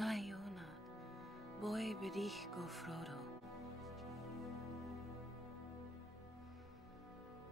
ないようなボエベリヒコフローロ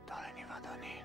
誰には何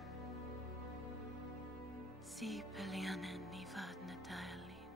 Si pelianen ni vaadne taelin,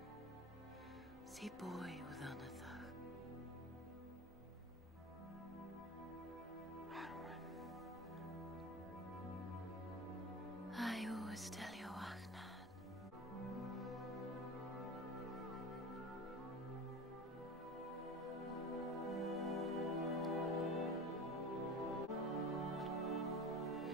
Sie poju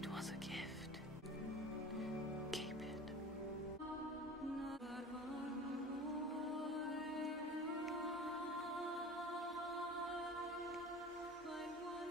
It was a gift. Keep it.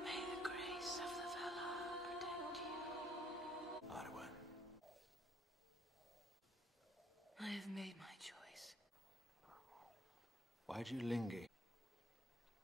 May the grace of the Valar protect you. Arwen. I have made my choice. Why do you linger?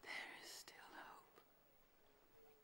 There is still hope.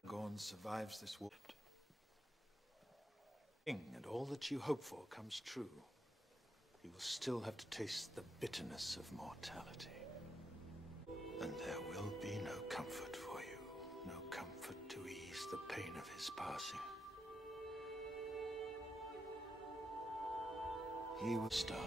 Aragorn survives this war. And all that you hope for comes true. You will still have to taste the bitterness of mortality. And there will be no comfort for you, no comfort to ease the pain of his passing. He will star.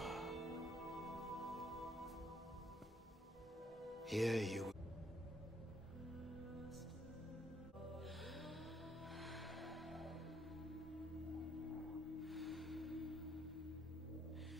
Here you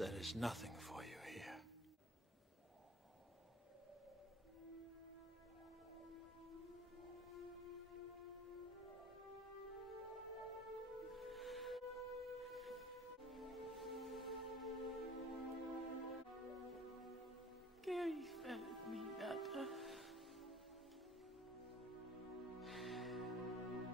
There is nothing for you